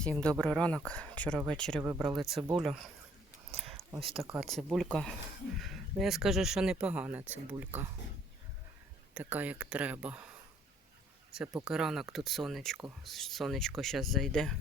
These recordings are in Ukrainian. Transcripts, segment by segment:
Всім добрий ранок. Вчора ввечері вибрали цибулю. Ось така цибулька. Ну, я скажу, що непогана цибулька. Така, як треба. Це поки ранок тут сонечко. Сонечко зараз зайде,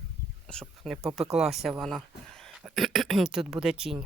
щоб не попеклася вона. Тут буде тінь.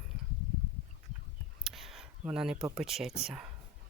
Вона не попечеться.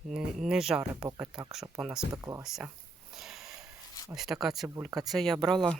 Не, не жаре поки так, щоб вона спеклася. Ось така цибулька. Це я брала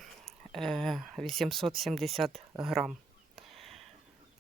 870 грам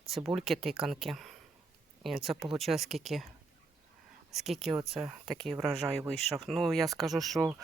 цибульки тиканки. І це вийшло скільки, скільки оце такий врожай вийшов. Ну, я скажу, що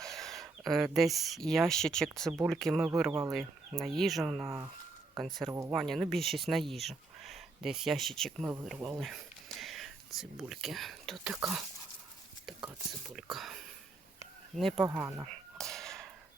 е, десь ящичок цибульки ми вирвали на їжу, на консервування. Ну, більшість на їжу. Десь ящичок ми вирвали цибульки. Тут така, така цибулька. Непогана.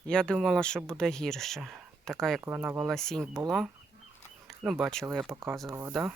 Я думала, що буде гірше. Така, як вона волосінь була. Ну, бачили, я показувала, да?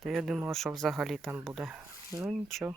То я думала, що взагалі там буде. Ну нічого,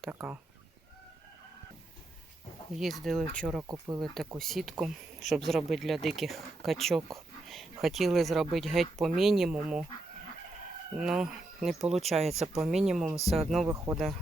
така. Їздили вчора, купили таку сітку, щоб зробити для диких качок. Хотіли зробити геть по мінімуму. Ну, не виходить по мінімуму, все одно виходить.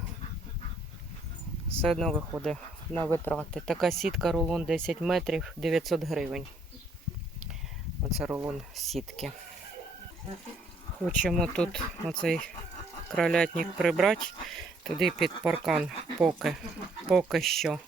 Все одно виходить на витрати. Така сітка рулон 10 метрів 900 гривень. Оце рулон сітки. Хочемо тут оцей кролятник прибрати, туди під паркан поки, поки що.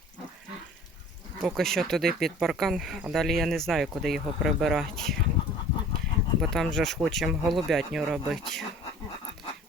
Поки що туди під паркан, а далі я не знаю, куди його прибирати. Бо там же ж хочемо голубятню робити.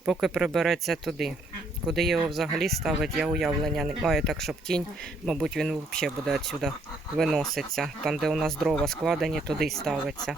Поки прибереться туди. Куди його взагалі ставити, я уявлення не маю, так щоб тінь, мабуть, він взагалі буде відсюди виноситься. Там, де у нас дрова складені, туди й ставиться.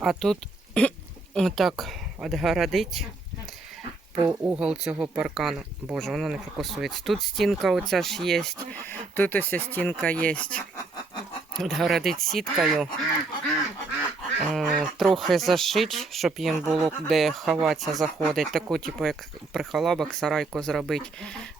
А тут отак відгородить по угол цього паркану. Боже, воно не фокусується. Тут стінка оця ж є, тут ось стінка є. Відгородить сіткою. Е, Трохи зашить, щоб їм було де ховатися, заходить. Таку, типу, як прихалабок, сарайку зробити,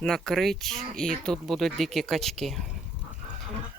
накрить, і тут будуть дикі качки.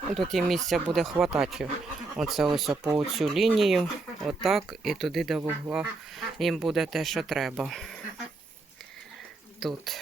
Ну, Тут їм місця буде хватати. Оце ось по цю лінію, отак, і туди до вугла їм буде те, що треба. Тут.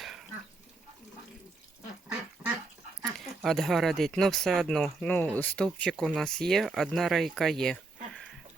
Отгородить. Ну, все одно. Ну, стовпчик у нас є, одна рейка є.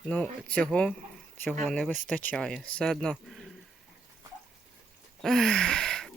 Ну, цього, цього не вистачає. Все одно.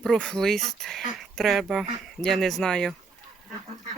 Профлист треба. Я не знаю.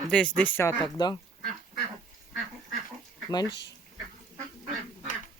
Десь десяток, да? Менш?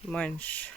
Менш.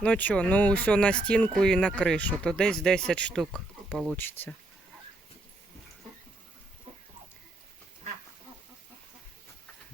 Ну що, ну все на стінку і на кришу, то десь 10 штук получиться.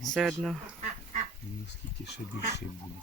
Все одно. Ну, скільки ще більше буде.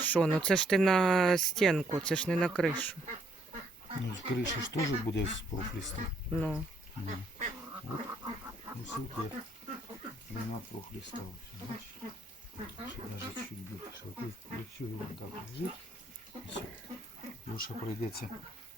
Що, ну це ж ти на стінку, це ж не на кришу. Ну, криша ж теж буде з профлістом. Ну. Ну, от, ну супер. Нема профліста. ось, бачиш? Ще навіть чуть більше. От якщо його так лежить, все. Лише прийдеться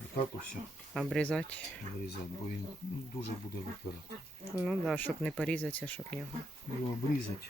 отак ось Обрізати. вирізати, бо він ну, дуже буде випирати. Ну так, да, щоб не порізатися, щоб його. Його обрізати,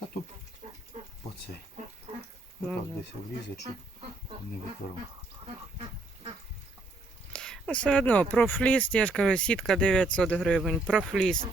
а то по цей. Ну, Отак да. десь обрізати, щоб не випирав. Ну, все одно, профліст, я ж кажу, сітка 900 гривень, профліст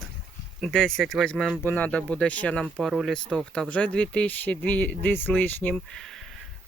10 візьмемо, бо треба буде ще нам пару листов, та вже 2000, дві, дві з лишнім.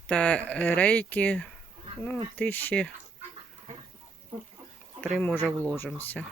Та рейки, ну, тисячі три, може, вложимося.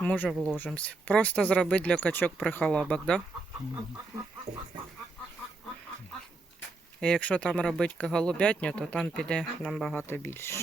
Може, вложимося. Просто зробити для качок прихалабок, да? І якщо там робити голубятню, то там піде набагато більше.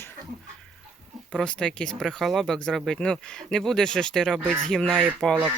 Просто якийсь прихалабок зробити. Ну, не будеш ж ти робити з гімна і палок,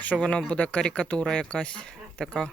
що воно буде карикатура якась така.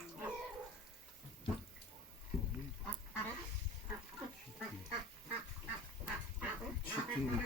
Чотири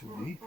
сюди.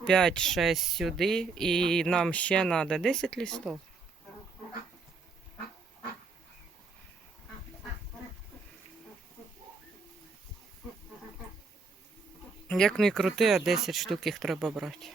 5-6 сюди, і нам ще треба 10 листов. Як не крути, а 10 штук їх треба брати.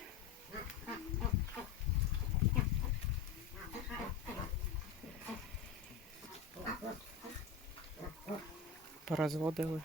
Порозводили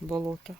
болото.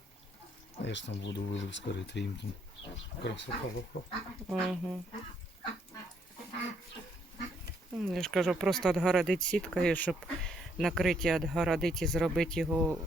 А я ж там воду вилив з корита, їм там красота вокруг. Угу. Я ж кажу, просто відгородити сіткою, щоб накриття відгородити і зробити його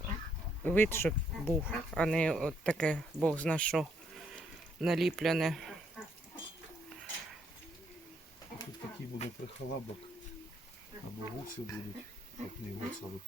вид, щоб був, а не от таке, Бог зна що, наліплене. Тут такий буде прихалабок. Або гуси будуть, щоб не гуцали.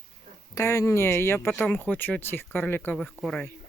Та ні, я потім хочу цих карликових курей.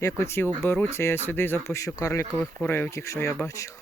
Як оці уберуться, я сюди запущу карликових курей, тих, що я красиво.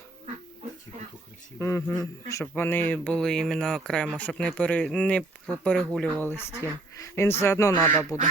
Угу. Щоб вони були іменно окремо, щоб не, пере... не перегулювали з тим. Він все одно треба буде.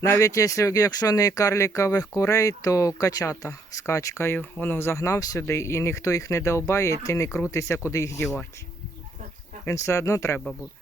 Навіть якщо, не карликових курей, то качата з качкою. Воно загнав сюди і ніхто їх не довбає, і ти не крутишся, куди їх дівати. Він все одно треба буде.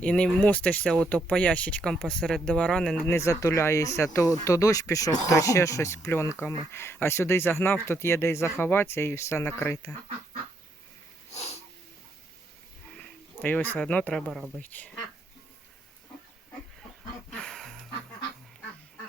І не мостишся ото по ящичкам посеред двора, не, не затуляєшся. То, то дощ пішов, то ще щось пленками. А сюди загнав, тут є де заховатися і все накрите. Та його все одно треба робити.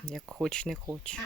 Як хоч не хоч.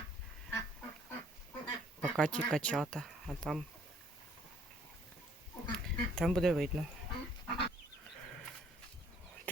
Поки ті качата, а там. Там буде видно.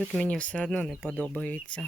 Тут мені все одно не подобається.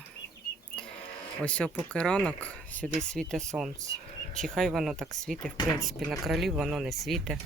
Ось поки ранок сюди світить сонце. Чи хай воно так світить, в принципі, на кролі воно не світить,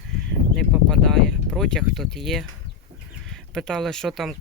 не попадає. Протяг тут є. Питали, що там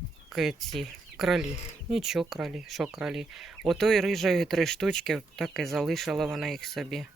ці кролі. Нічого кролі, що кролі. Отої рижої три штучки, так і залишила вона їх собі.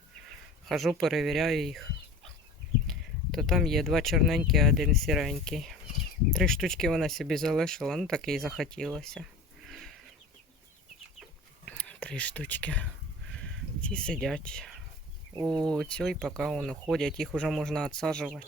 Хожу, перевіряю їх. То там є два чорненькі, один сіренький. Три штучки вона собі залишила, ну так і захотілося. Три штучки. Ці сидять. У цій поки вони ходять, їх вже можна відсаджувати.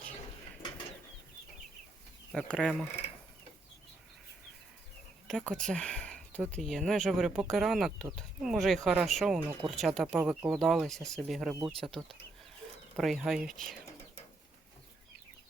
Окремо. Так оце тут є. Ну я ж говорю, поки ранок тут. Ну, може і хорошо, воно курчата повикладалися, собі грибуться тут, пригають.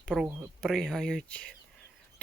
Пру- Пригають.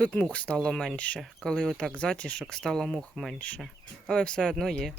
Тут мух стало менше. Коли отак затішок, стало мух менше. Але все одно є.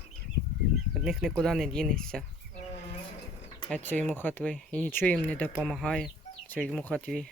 Від них нікуди не дінешся. А цієї мухотви. І нічого їм не допомагає. Цієї мухотві.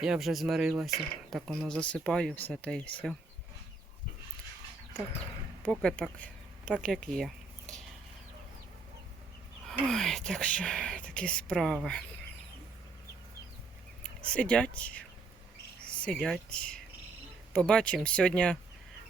Я вже змирилася. Так воно засипаю все та і все. Так, поки так, так як є. Ой, так що такі справи. Сидять, сидять. Побачимо. Сьогодні,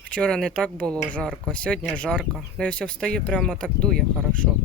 вчора не так було жарко, сьогодні жарко. Ну і все встаю, прямо так дує хорошо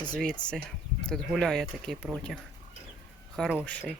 звідси. Тут гуляє такий протяг. Хороший.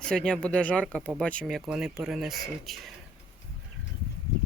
Сьогодні буде жарко, побачимо, як вони перенесуть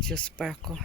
цю спеку.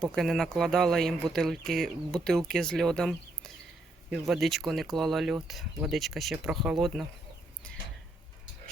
Поки не накладала їм бутилки, бутилки з льодом і в водичку не клала льод. Водичка ще прохолодна.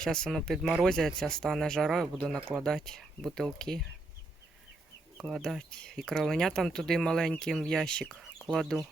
Зараз воно підморозиться, стане жара, буду накладати бутилки. Кладати. І кроленятам туди маленьким в ящик кладу.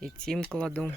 І цим кладу.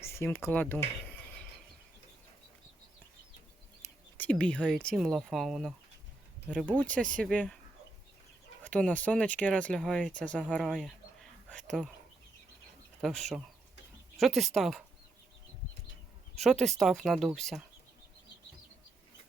Всім кладу. Ті бігають, ці млафауна. Грибуться собі. Хто на сонечки розлягається, загорає. Хто. Хто що? Що ти став? Що ти став, надувся?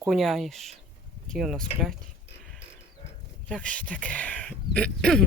Куняєш. Ті воно сплять. Так що таке.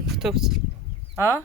Хто в... А?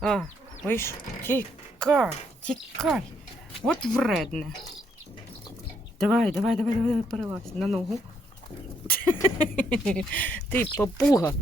А, вийшов. Тікай, тікай. От вредне. Давай, давай, давай, давай, давай, перелазь на ногу. Ти попуга.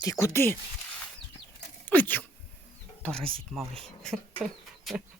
Ти куди? Паразит малий.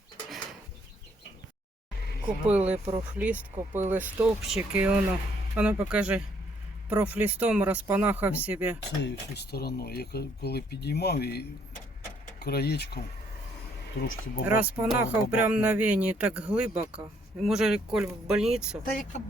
Купили профліст, купили стовпчик і воно, воно покажи, профлістом розпанахав собі. Цією всю стороною. Я коли підіймав і краєчком трошки бабах. Розпанахав прямо на вені так глибоко. Може, Коль в больницю? Та яка.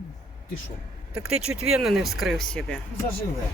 Ти що? Так ти чуть вену не вскрив себе. Заживе.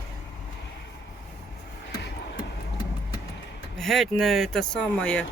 Геть не те саме. Заживе.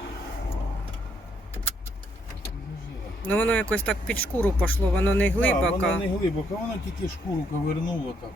Ну воно якось так під шкуру пішло, воно не глибоко. Да, воно не глибоко, воно тільки шкуру ковернуло так.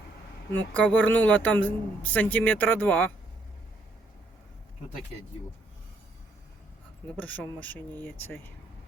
Ну, ковернула там сантиметра два. То таке діло. Добре, що в машині є цей.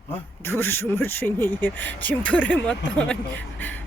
А? Добре, що в машині є. Чим перемотати.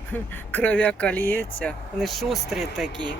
Кров'яка лється. Вони шострі такі.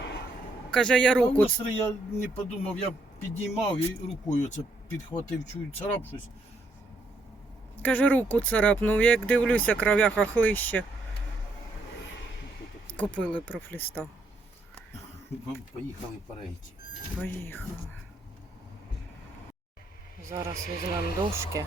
Каже, я Руку... руку. я не подумав, я підіймав і рукою це підхватив, чую, царап щось. Каже, руку царапнув. Як дивлюся, кров'яка хлище. Купили профліста. Поїхали по рейки. Поїхали. Зараз візьмемо дошки.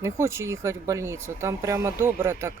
Не хочу їхати в больницю. Там прямо добре так.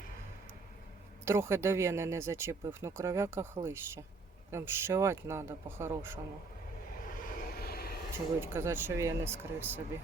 Трохи до вени не зачепив, ну кров'яка хлище. Там зшивати треба по-хорошому. Чи будуть казати, що вени скрив собі.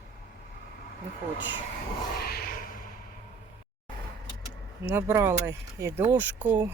Не хочу. Набрали і дошку,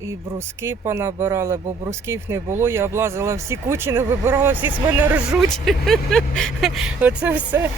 і бруски понабирали, бо брусків не було. Я облазила всі кучі, не вибирала, всі з мене ржуть. Оце все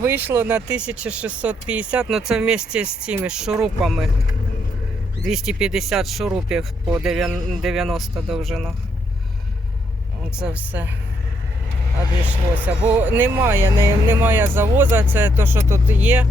вийшло на 1650, ну це вместе з цими шурупами. 250 шурупів по 90 довжина. Оце все обійшлося. Бо немає, не- немає завоза, це то, що тут є.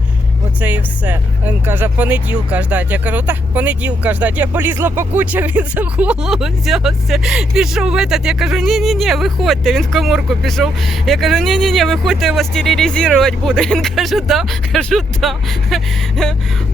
Оце і все. Він каже, понеділка ждать. Я кажу, так, понеділка ждать. Я полізла по кучам, він за голову взявся. Пішов в этот, я кажу, ні-ні-ні, виходьте. Він в коморку пішов. Я кажу, ні-ні-ні, виходьте, я вас стерилізувати буде. Він каже, да, кажу, да.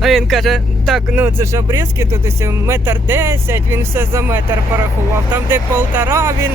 А він каже, так, ну це ж обрізки, тут ось метр десять, він все за метр порахував. Там, де полтора, він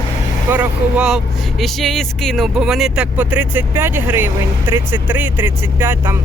порахував. І ще і скинув, бо вони так по 35 гривень, 33, 35 там.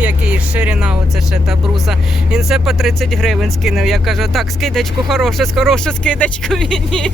Який ширина, оце ще та бруса. Він все по 30 гривень скинув. Я кажу, так, скидочку хорошу, хорошу скидочку мені.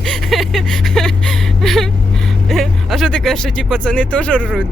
А що ти кажеш, що ті пацани теж ржуть?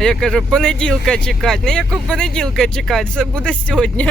А я кажу, понеділка чекати. Ніякого понеділка чекати, все буде сьогодні.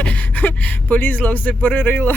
Полізла, все перерила.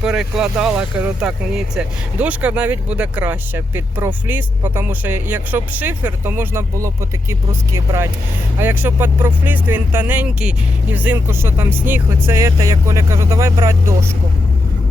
Перекладала, кажу, так, мені це. Дошка навіть буде краща під профліст, тому що якщо б шифер, то можна було по такі бруски брати. А якщо під профліст, він тоненький і взимку, що там сніг, оце це, я Коля кажу, давай брати дошку.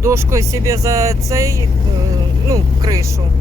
Дошку собі за цей, е, ну, кришу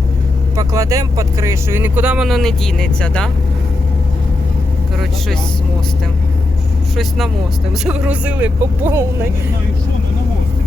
покладемо під кришу і нікуди воно не дінеться, да? Коротше, щось мостим. Щось намостим. Загрузили по повній. Не знаю, що, ну на мострі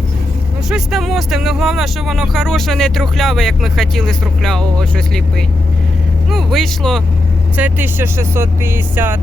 щось. Ну щось намостим, ну головне, що воно хороше, не трухляве, як ми хотіли з трухлявого щось ліпити. Ну, вийшло. Це 1650.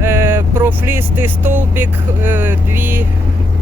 Е, профлістий стовбик е,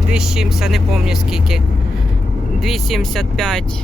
2, 2 не пам'ятаю скільки. 2,75.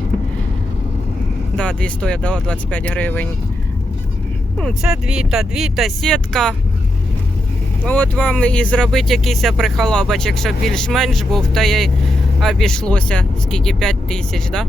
Да, 200 я дала 25 гривень. Ну, це двіта, двіта, сітка. От вам і зробити якийсь прихалабочок, щоб більш-менш був, та й обійшлося скільки 5 тисяч, да?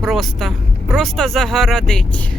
Просто, просто загородить,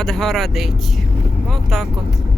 отгородить. Отак от.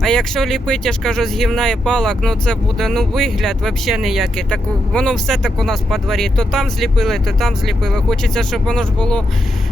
А якщо ліпити, я ж кажу, з гівна і палок, ну це буде ну, вигляд взагалі ніякий. Так, воно все так у нас по дворі. То там зліпили, то там зліпили. Хочеться, щоб воно ж було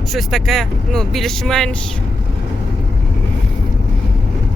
щось таке, ну, більш-менш.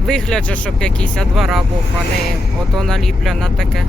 Вигляд же, щоб якийсь двора був, а не ото наліплене таке.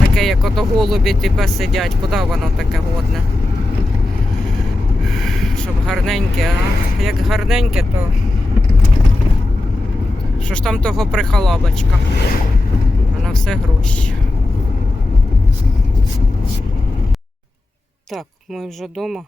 Таке, як ото голубі типа сидять. Куди воно таке годне? Щоб гарненьке, а як гарненьке, то що ж там того прихалабочка? А на все гроші. Так, ми вже вдома.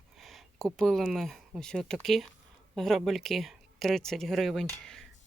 Купили ми ось такі грабельки 30 гривень.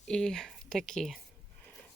І такі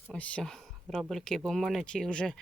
ось о, грабельки, бо в мене ті вже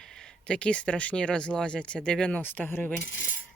такі страшні розлазяться 90 гривень.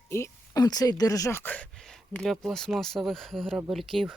І оцей держак для пластмасових грабельків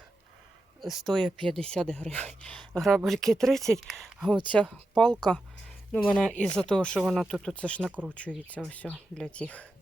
стоїть 50 гривень. Грабельки 30, а оця палка, ну вона із-за того, що вона тут оце ж накручується ось для цих.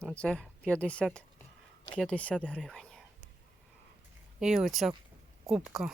Оце 50, 50 гривень. І оця кубка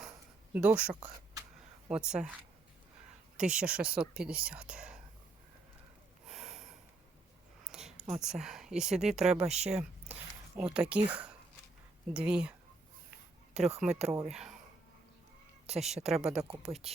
дошок. Оце 1650. Оце. І сюди треба ще отаких дві трьохметрові. Це ще треба докупити.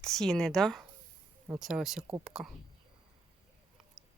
Ціни, да? Оце ось кубка.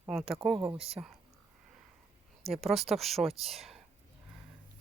Ось такого ось. Я просто в шоці.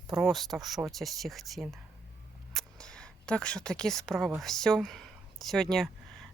Просто в шоці з цих цін. Так що такі справи. Все. Сьогодні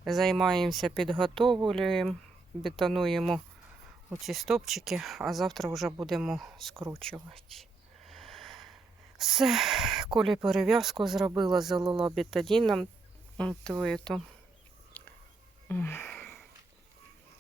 займаємося, підготовлюємо, бетонуємо ці стопчики, а завтра вже будемо скручувати. Все, Колі перев'язку зробила, залила бетадіном.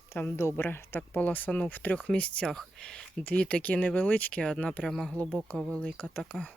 Там добре. Так полосанув в трьох місцях. Дві такі невеличкі, одна прямо глибока, велика така.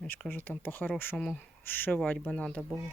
Я ж кажу, там по-хорошому зшивати би треба було.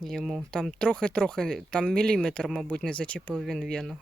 Йому там трохи-трохи, там міліметр, мабуть, не зачепив він вену.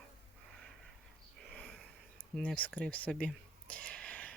Не вскрив собі.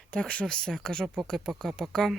Так що все, кажу поки пока-пока.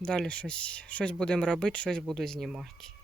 Далі щось, щось будемо робити, щось буду знімати.